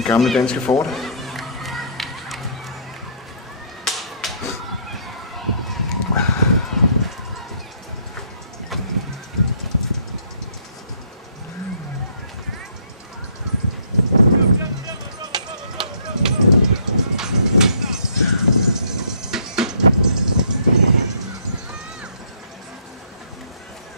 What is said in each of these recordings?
Det gamle danske fort.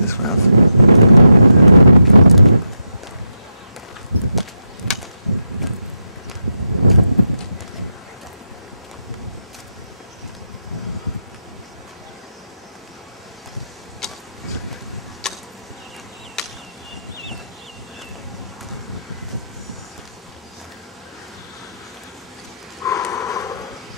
This way.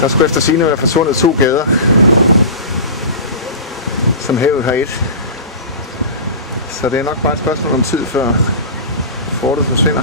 Der skulle efter sigende være forsvundet to gader, som havet har et. Så det er nok bare et spørgsmål om tid, før fortet forsvinder.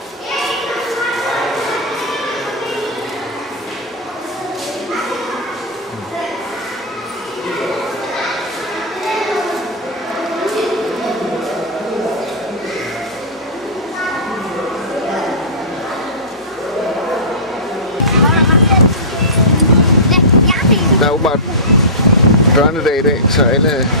gibt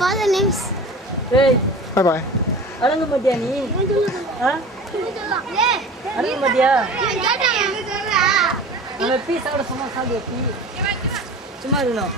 father names. Hey. Bye bye. Alam mo ba ni? Ha? Alam mo ba? Ano pi sa oras mo sa pi? Cuma ano?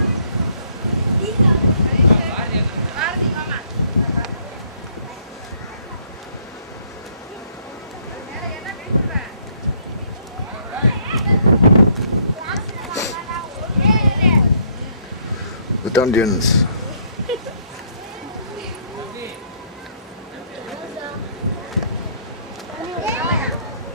with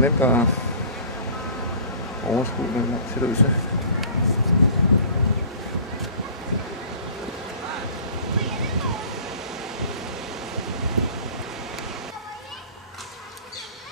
man nemt at overskue den her, ser det ud.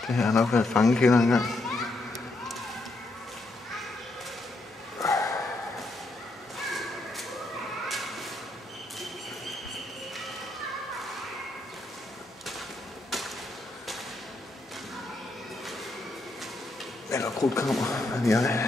Det her har nok været fangekælder engang. Jag har kortkameran nere.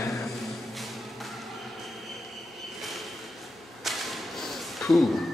Puh.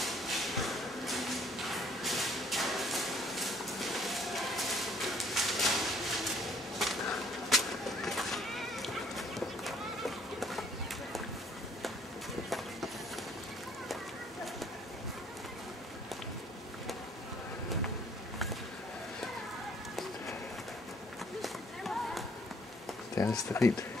downstairs to eat.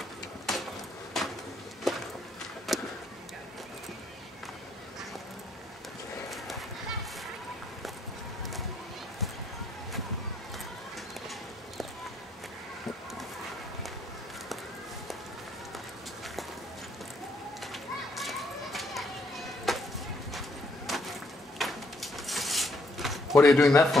What are you doing that for?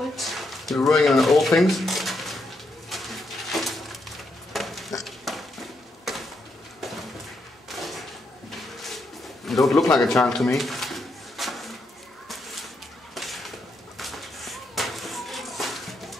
What? You're ruining on old things? You don't look like a child to me.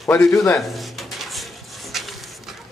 Why do you do that?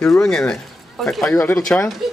You're ruining it. Are, are you a little child?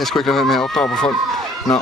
Kan jeg sgu ikke lade være med at opdrage på folk. Nå.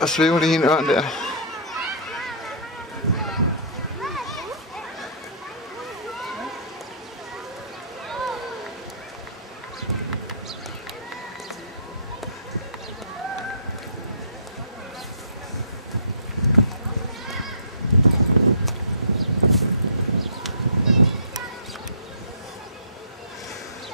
Og svæver lige en ørn der.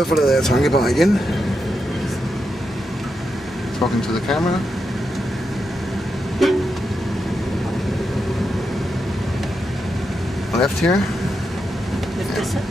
Så forlader jeg tankebar igen. Talking to the camera. Left here?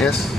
Yes.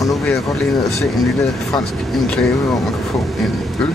Og nu vil jeg godt lige ned og se en lille fransk enklave, hvor man kan få en øl.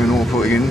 Køre nordpå igen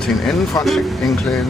til en anden fransk enklave.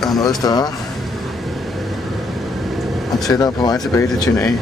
Der er noget større. Og tættere på vej tilbage til Tjena.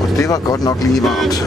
Og det var godt nok lige varmt.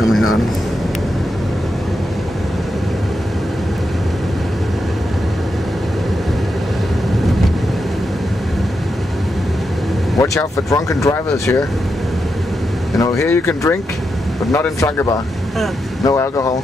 Mange steder, man må i terminalen. Watch out for drunken drivers here. You know, here you can drink, but not in Trankebar. No alcohol.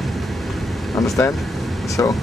Understand? So,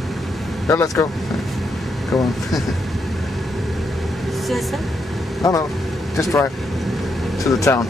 yeah, let's go. Go on. No, no. Just drive to the town.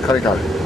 Karikar.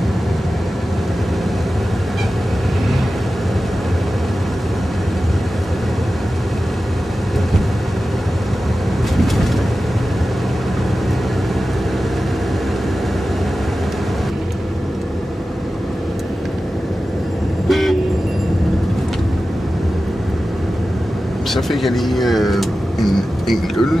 Fik jeg lige øh, en enkelt øl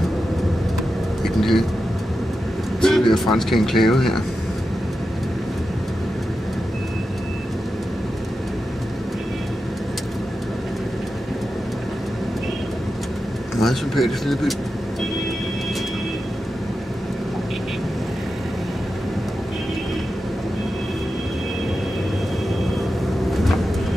i den lille tidligere franske enklave her.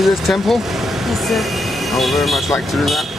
This temple? Yes, sir. I would very much like to do that.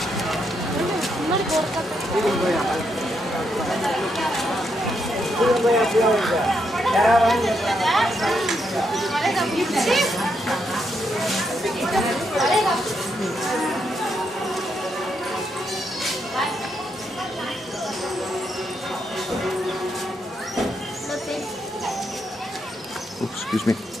Oops, excuse me.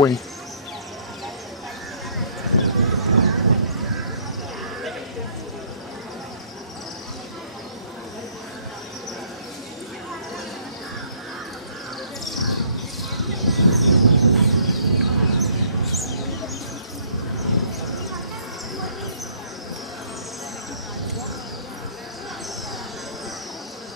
way.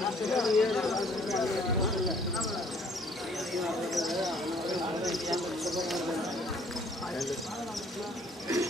Thank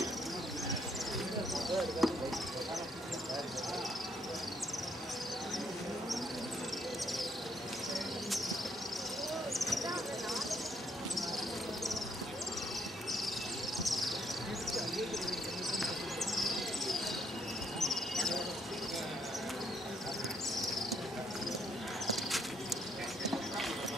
you.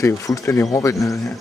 Det er jo fuldstændig overvældende det her.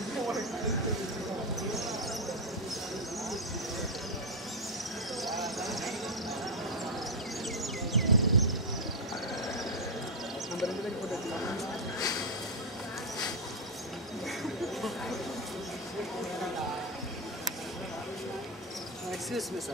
Excuse me, sir.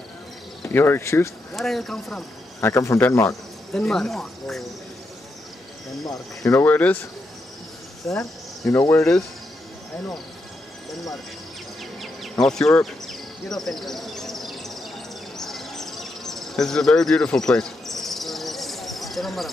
You're excused? Where are you come from? I come from Denmark. Denmark. Oh. Denmark. You know where it is? Sir, You know where it is? I know. Denmark. North Europe. European country. This is a very beautiful place. Chidambaram.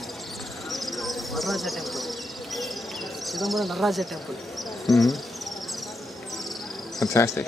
Narraja temple. Chidambaram Narraja temple. hmm Fantastic.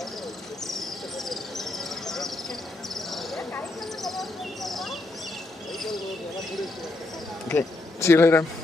Okay, see you later.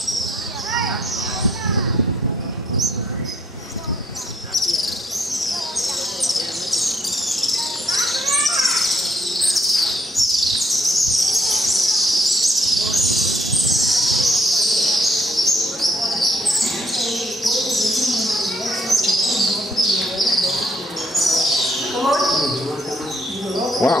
Wow.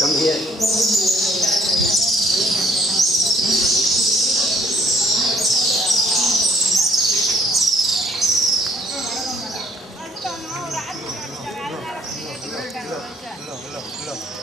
Come here.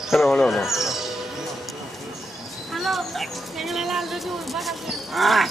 Hello, hello, hello. Hello. Ah.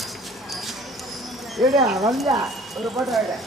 ഇവിടെ വല്ല ഒരു പടം ഇവിടെ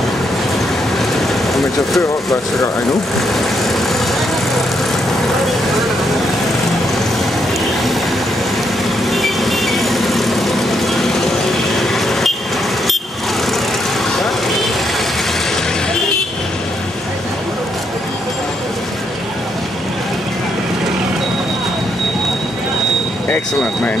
Excellent, man.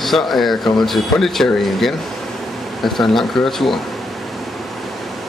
Så er jeg kommet til Pondicherry igen, efter en lang køretur.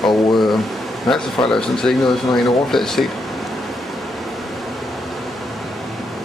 Og øh, altså fejler jeg sådan set ikke noget sådan rent overfladisk set.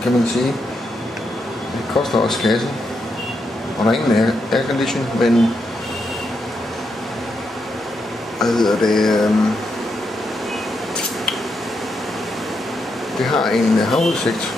Kan man sige. Det koster også kassen. Og der er ingen air, aircondition, men hvad hedder det, øh, det har en havudsigt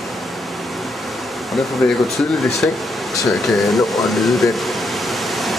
derfor vil jeg gå tidligt i seng, så jeg kan nå at lede den.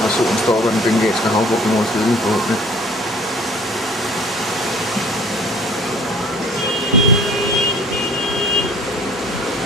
Og solen stopper den bengalske havbuk i morgens tidlig forhåbentlig.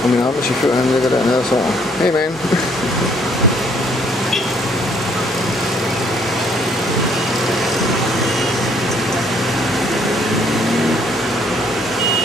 Og min andre chauffør, han ligger dernede og sover. Hey man.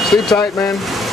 Sleep tight, man.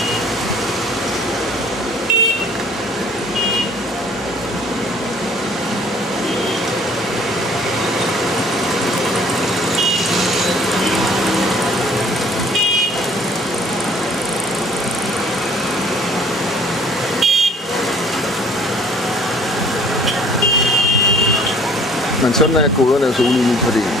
Sådan er goderne altså ude i min fordeling.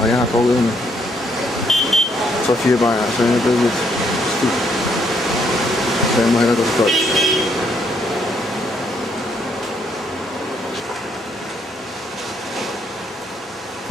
Og jeg har drukket en så fire bajer, så jeg er blevet lidt stiv. Så jeg må hellere gå for koldt.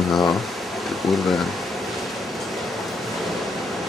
Nå, det burde være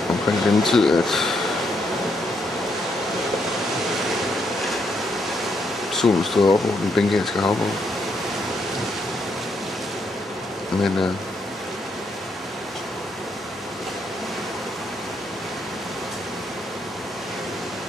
omkring denne tid, at solen stod op over den bengalske havbund. Men øh,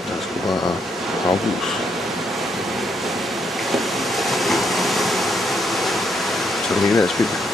der skulle bare havbus. Så det hele er spildt.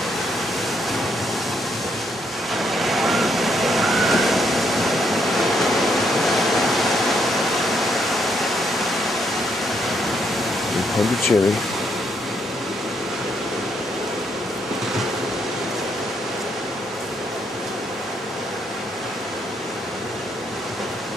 100 cherry.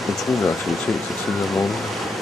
It's all actually, too, it's in the.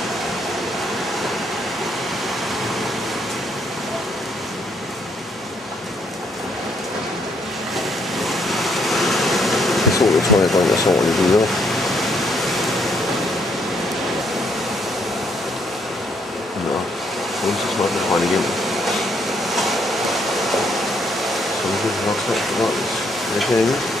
Okay.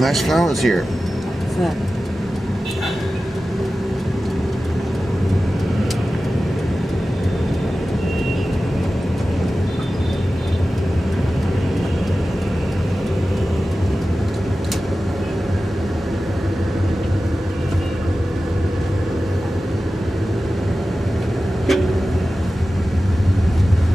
Nice flowers here.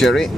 Jerry.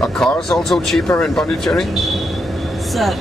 Are cars also cheaper in Pondicherry? Sir.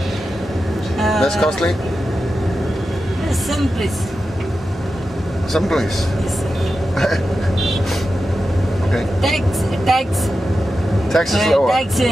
Uh, Less costly? Some place. Someplace. Yes, sir. Okay. Tax, tax, Tax is uh, lower. tax, uh,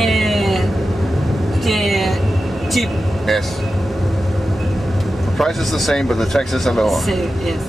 uh, cheap. Yes. The price is the same, but the taxes are lower. So, yes.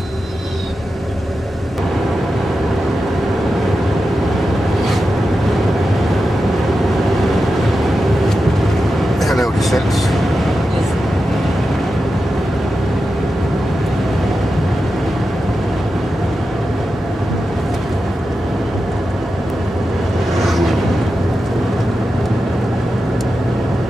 Hello, descent. yes.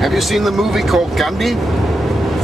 Have you seen the movie called Gandhi?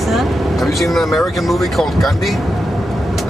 Sir? Have you seen an American movie called Gandhi?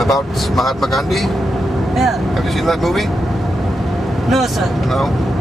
About Mahatma Gandhi? Yeah. Have you seen that movie? No, sir. No?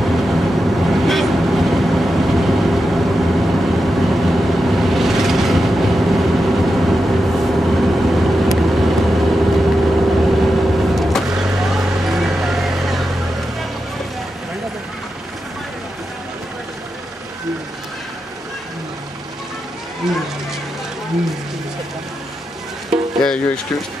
your excuse?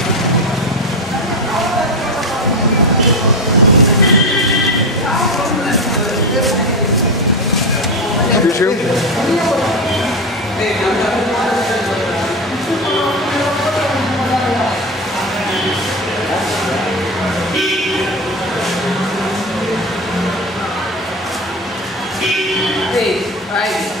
Right.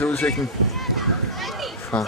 zullen we zeggen, van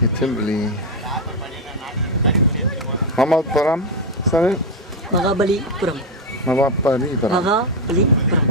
je Timbali. Mama Param, staat pram. Magabali Param. Magabali Param. Magabali Param.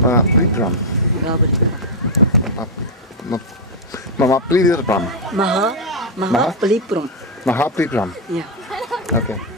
Magabali Param. Magabali Param. Mama Plidir Param. Maha, Maha pram. Maha pram. Ja. Oké. Okay.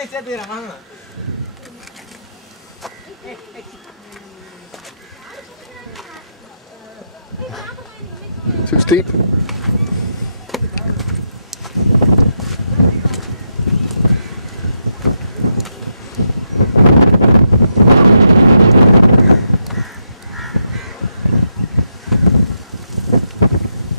नीचे दे रहा हूँ Too steep?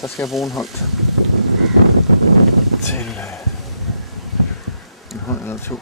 Der skal jeg bruge en hånd. Til øh, en hånd eller to.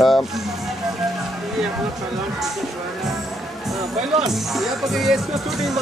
Um, det gider jeg godt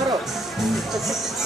nok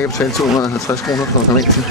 jeg at betale 250 kroner for en komme til.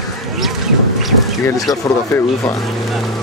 Det kan jeg lige så godt fotografere udefra.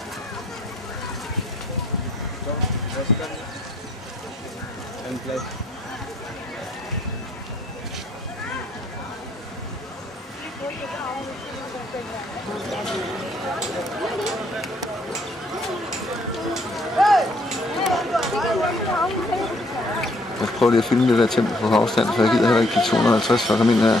Jeg prøver lige at filme det der tempel på afstand, for jeg gider heller ikke de 250 for at komme ind her.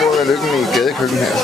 Hvor er lykken i gadekøkken her?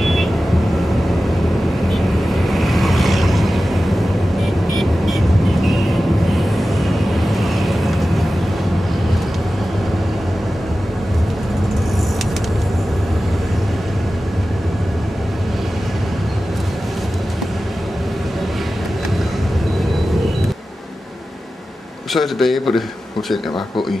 Så er jeg tilbage på det hotel, jeg var på i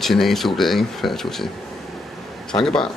Chennai der, ikke? Før jeg tog til Tankebar.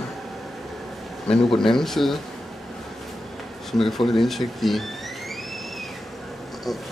Men nu på den anden side, så man kan få lidt indsigt i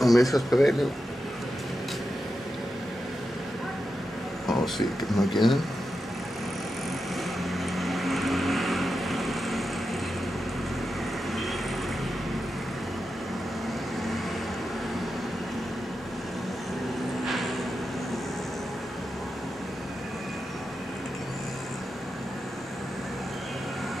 om menneskers privatliv. Og se gennem gaden.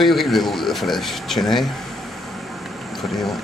det jo helt ud at forlade Chennai for det år.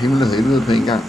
Himmel og helvede på en gang.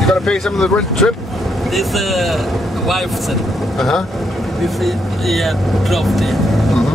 You gotta pay some of the rent trip? This uh, wife said. Uh-huh. This is, uh, yeah, dropped it. Mm-hmm.